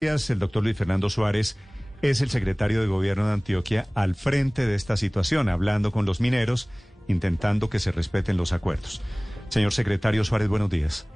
El doctor Luis Fernando Suárez es el secretario de gobierno de Antioquia al frente de esta situación, hablando con los mineros, intentando que se respeten los acuerdos. Señor secretario Suárez, buenos días.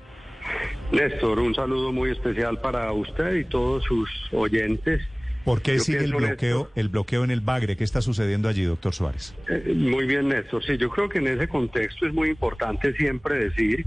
Néstor, un saludo muy especial para usted y todos sus oyentes. ¿Por qué sigue el bloqueo, el bloqueo en el Bagre? ¿Qué está sucediendo allí, doctor Suárez? Eh, muy bien, Néstor. Sí, yo creo que en ese contexto es muy importante siempre decir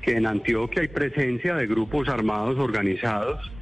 que en Antioquia hay presencia de grupos armados organizados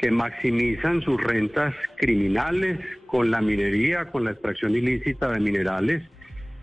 que maximizan sus rentas criminales con la minería, con la extracción ilícita de minerales.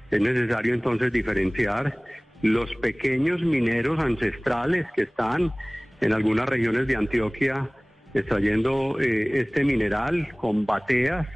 Es necesario entonces diferenciar los pequeños mineros ancestrales que están en algunas regiones de Antioquia extrayendo eh, este mineral con bateas.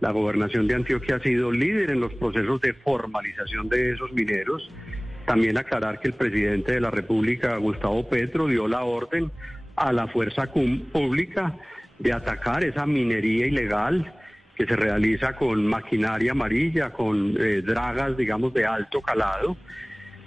La gobernación de Antioquia ha sido líder en los procesos de formalización de esos mineros. También aclarar que el presidente de la República, Gustavo Petro, dio la orden a la fuerza pública de atacar esa minería ilegal que se realiza con maquinaria amarilla, con eh, dragas, digamos, de alto calado.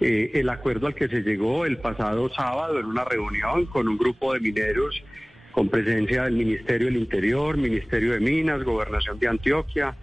Eh, el acuerdo al que se llegó el pasado sábado en una reunión con un grupo de mineros con presencia del Ministerio del Interior, Ministerio de Minas, Gobernación de Antioquia,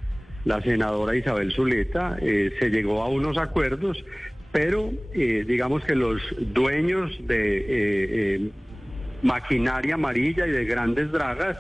la senadora Isabel Zuleta, eh, se llegó a unos acuerdos, pero digamos que los dueños de maquinaria amarilla y de grandes dragas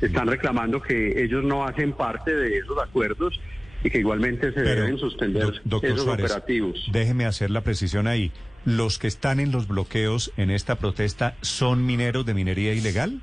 están reclamando que ellos no hacen parte de esos acuerdos y que igualmente se deben suspender esos operativos. Déjeme hacer la precisión ahí. ¿Los que están en los bloqueos en esta protesta son mineros de minería ilegal?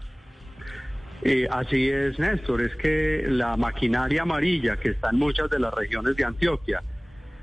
Eh, así es, Néstor. Es que la maquinaria amarilla que está en muchas de las regiones de Antioquia,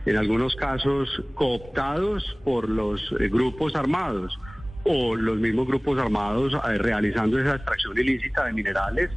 en algunos casos cooptados por los eh, grupos armados, o los mismos grupos armados eh, realizando esa extracción ilícita de minerales.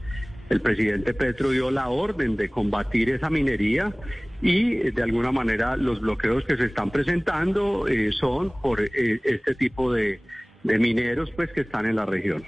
El presidente Petro dio la orden de combatir esa minería y eh, de alguna manera los bloqueos que se están presentando eh, son por este tipo de, de mineros pues que están en la región.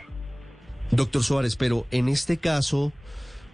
Doctor Suárez, pero en este caso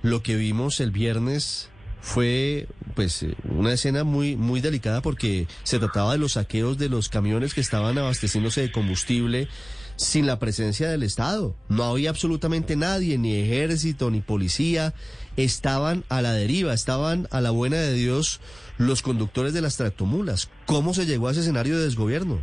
lo que vimos el viernes fue pues eh, una escena muy muy delicada porque se trataba de los saqueos de los camiones que estaban abasteciéndose de combustible sin la presencia del Estado. No había absolutamente nadie, ni ejército, ni policía. Estaban a la deriva, estaban a la buena de Dios los conductores de las tractomulas. ¿Cómo se llegó a ese escenario de desgobierno?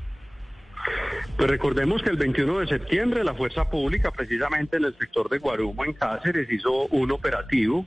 Pues recordemos que el 21 de septiembre la Fuerza Pública, precisamente en el sector de Guarumo, en Cáceres, hizo un operativo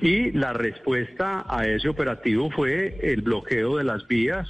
y la respuesta a ese operativo fue el bloqueo de las vías.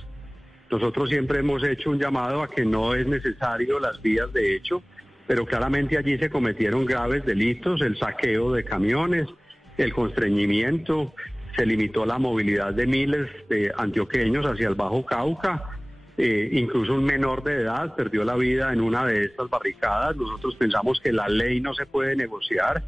Nosotros siempre hemos hecho un llamado a que no es necesario las vías de hecho, pero claramente allí se cometieron graves delitos, el saqueo de camiones, el constreñimiento, se limitó la movilidad de miles de antioqueños hacia el Bajo Cauca, eh, incluso un menor de edad perdió la vida en una de estas barricadas. Nosotros pensamos que la ley no se puede negociar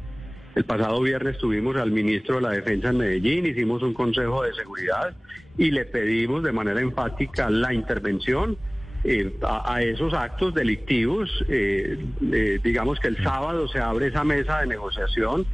el pasado viernes tuvimos al ministro de la Defensa en Medellín, hicimos un consejo de seguridad y le pedimos de manera enfática la intervención eh, a, esos actos delictivos. Eh, eh, digamos que el sábado se abre esa mesa de negociación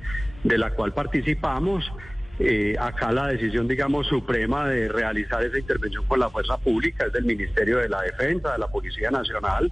de la cual participamos. acá la decisión, digamos, suprema de realizar esa intervención con la fuerza pública es del Ministerio de la Defensa, de la Policía Nacional.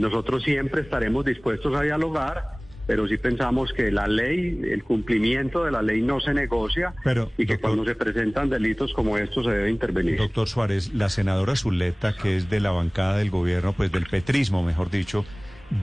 nosotros siempre estaremos dispuestos a dialogar pero sí pensamos que la ley, el cumplimiento de la ley no se negocia y que cuando se presentan delitos como estos se debe intervenir. Doctor Suárez, la senadora Zuleta, que es de la bancada del gobierno, pues del petrismo, mejor dicho,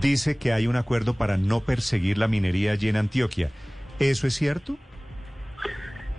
dice que hay un acuerdo para no perseguir la minería allí en Antioquia. ¿Eso es cierto?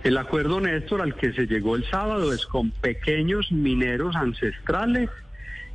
El acuerdo, Néstor, al que se llegó el sábado es con pequeños mineros ancestrales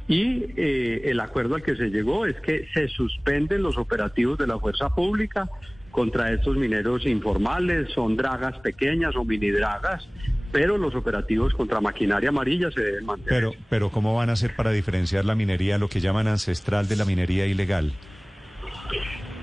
y eh, el acuerdo al que se llegó es que se suspenden los operativos de la fuerza pública contra estos mineros informales, son dragas pequeñas o mini dragas, pero los operativos contra maquinaria amarilla se deben mantener. Pero, pero ¿cómo van a hacer para diferenciar la minería, lo que llaman ancestral, de la minería ilegal?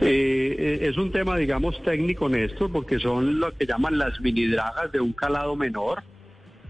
Eh, eh, es un tema, digamos, técnico, Néstor, porque son lo que llaman las mini dragas de un calado menor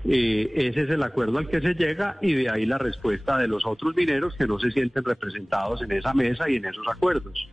eh, ese es el acuerdo al que se llega y de ahí la respuesta de los otros mineros que no se sienten representados en esa mesa y en esos acuerdos.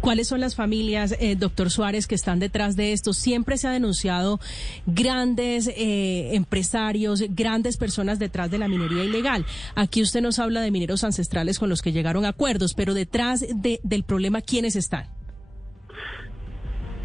¿Cuáles son las familias, eh, doctor Suárez, que están detrás de esto? Siempre se ha denunciado grandes eh, empresarios, grandes personas detrás de la minería ilegal. Aquí usted nos habla de mineros ancestrales con los que llegaron acuerdos, pero detrás del problema, ¿quiénes están?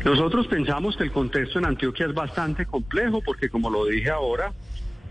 Nosotros pensamos que el contexto en Antioquia es bastante complejo porque, como lo dije ahora,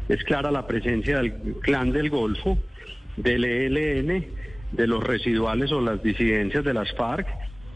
es clara la presencia del clan del Golfo, del ELN, de los residuales o las disidencias de las FARC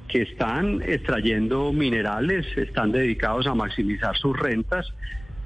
que están extrayendo minerales, están dedicados a maximizar sus rentas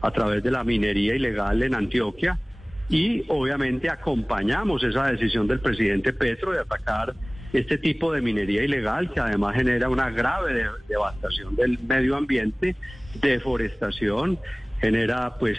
a través de la minería ilegal en Antioquia. Y obviamente acompañamos esa decisión del presidente Petro de atacar este tipo de minería ilegal que además genera una grave devastación del medio ambiente, deforestación, genera pues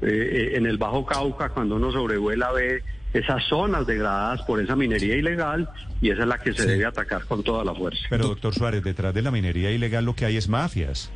eh, eh, en el Bajo Cauca cuando uno sobrevuela ve esas zonas degradadas por esa minería ilegal y esa es la que se debe atacar con toda la fuerza. Pero doctor Suárez, detrás de la minería ilegal lo que hay es mafias.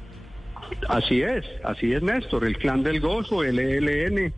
Así es, así es Néstor, el clan del gozo, el ELN, eh,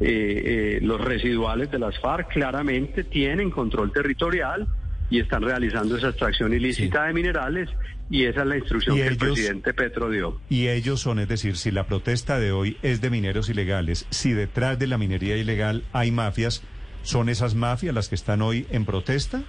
eh, los residuales de las FARC claramente tienen control territorial y están realizando esa extracción ilícita de minerales y esa es la instrucción que el presidente Petro dio. Y ellos son, es decir, si la protesta de hoy es de mineros ilegales, si detrás de la minería ilegal hay mafias, ¿Son esas mafias las que están hoy en protesta?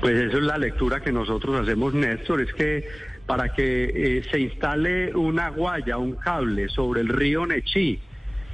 Pues esa es la lectura que nosotros hacemos, Néstor, es que para que eh, se instale una guaya, un cable sobre el río Nechí,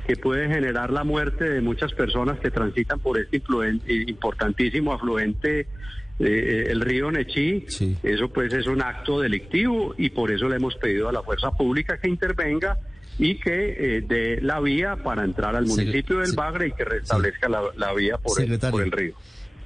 que puede generar la muerte de muchas personas que transitan por este importantísimo afluente, eh, eh, el río Nechí, eso pues es un acto delictivo y por eso le hemos pedido a la fuerza pública que intervenga y que eh, dé la vía para entrar al municipio del Bagre y que restablezca la, vía por el, por el, río.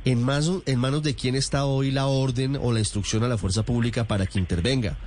¿En, ¿En manos de quién está hoy la orden o la instrucción a la fuerza pública para que intervenga?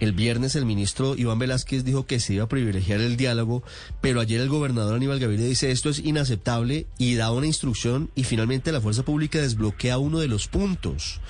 El viernes el ministro Iván Velázquez dijo que se iba a privilegiar el diálogo, pero ayer el gobernador Aníbal Gaviria dice esto es inaceptable y da una instrucción y finalmente la fuerza pública desbloquea uno de los puntos.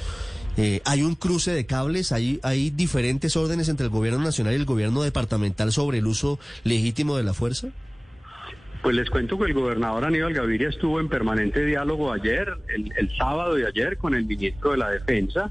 Eh, hay un cruce de cables, hay, hay diferentes órdenes entre el gobierno nacional y el gobierno departamental sobre el uso legítimo de la fuerza. Pues les cuento que el gobernador Aníbal Gaviria estuvo en permanente diálogo ayer, el, el sábado de ayer, con el ministro de la Defensa.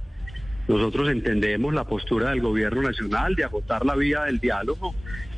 Nosotros entendemos la postura del gobierno nacional de agotar la vía del diálogo,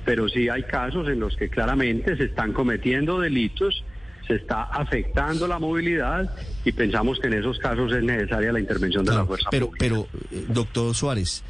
pero sí hay casos en los que claramente se están cometiendo delitos se está afectando la movilidad y pensamos que en esos casos es necesaria la intervención de la fuerza pero, pública. Pero, eh, doctor Suárez,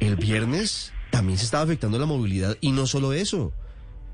el viernes también se estaba afectando la movilidad y no solo eso.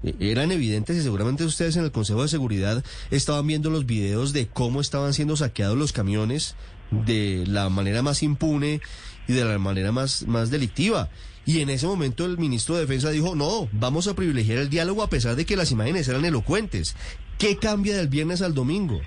E, eran evidentes y seguramente ustedes en el Consejo de Seguridad estaban viendo los videos de cómo estaban siendo saqueados los camiones de la manera más impune y de la manera más, más delictiva. Y en ese momento el ministro de Defensa dijo, no, vamos a privilegiar el diálogo a pesar de que las imágenes eran elocuentes. ¿Qué cambia del viernes al domingo?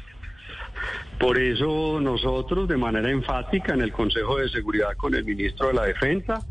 Por eso nosotros de manera enfática en el Consejo de Seguridad con el ministro de la Defensa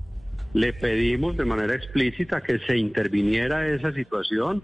le pedimos de manera explícita que se interviniera esa situación.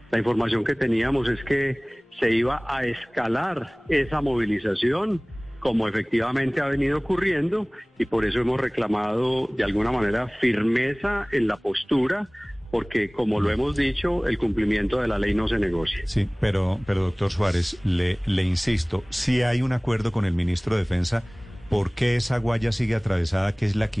La información que teníamos es que se iba a escalar esa movilización como efectivamente ha venido ocurriendo y por eso hemos reclamado de alguna manera firmeza en la postura porque como lo hemos dicho, el cumplimiento de la ley no se negocia. Sí, pero, pero doctor Suárez, le, le insisto, si hay un acuerdo con el ministro de Defensa, ¿por qué esa guaya sigue atravesada, que es la que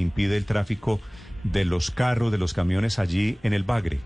impide el tráfico de los carros, de los camiones allí en el Bagre?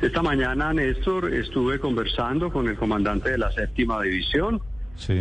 Esta mañana, Néstor, estuve conversando con el comandante de la séptima división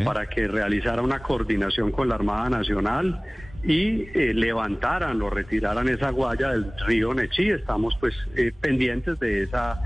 para que realizara una coordinación con la Armada Nacional y eh, levantaran o retiraran esa guaya del río Nechí. Estamos pues eh, pendientes de esa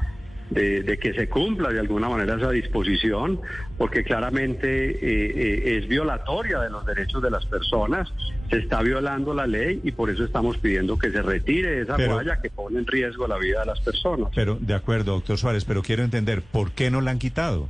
de, que se cumpla de alguna manera esa disposición, porque claramente eh, es violatoria de los derechos de las personas, se está violando la ley y por eso estamos pidiendo que se retire esa guaya que pone en riesgo la vida de las personas. Pero, de acuerdo, doctor Suárez, pero quiero entender, ¿por qué no la han quitado?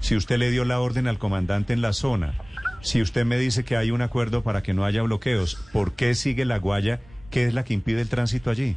Si usted le dio la orden al comandante en la zona, si usted me dice que hay un acuerdo para que no haya bloqueos, ¿por qué sigue la guaya, que es la que impide el tránsito allí?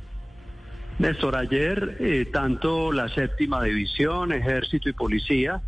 Néstor, ayer eh, tanto la séptima división, ejército y policía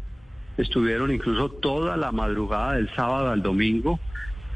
estuvieron incluso toda la madrugada del sábado al domingo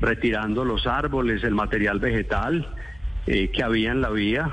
retirando los árboles, el material vegetal eh, que había en la vía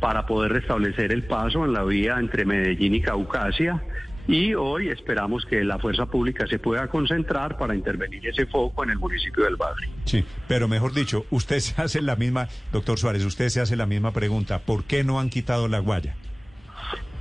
para poder restablecer el paso en la vía entre Medellín y Caucasia. Y hoy esperamos que la fuerza pública se pueda concentrar para intervenir ese foco en el municipio del barrio. Sí, pero mejor dicho, usted se hace la misma, doctor Suárez, usted se hace la misma pregunta, ¿por qué no han quitado la guaya?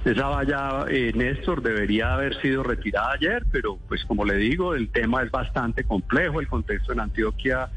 Esa valla, eh, Néstor, debería haber sido retirada ayer, pero pues como le digo, el tema es bastante complejo, el contexto en Antioquia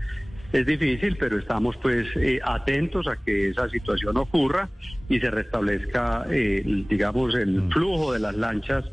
es difícil, pero estamos pues eh, atentos a que esa situación ocurra y se restablezca, eh, digamos, el Mm. flujo de las lanchas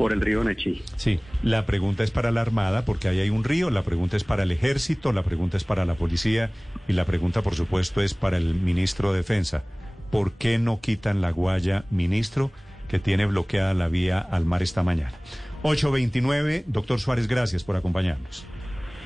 por el río Nechí. Sí, la pregunta es para la Armada, porque ahí hay un río, la pregunta es para el Ejército, la pregunta es para la Policía y la pregunta, por supuesto, es para el Ministro de Defensa. ¿Por qué no quitan la guaya, ministro, que tiene bloqueada la vía al mar esta mañana? 829, doctor Suárez, gracias por acompañarnos.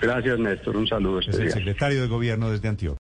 Gracias, Néstor. Un saludo Es el secretario de Gobierno desde Antioquia.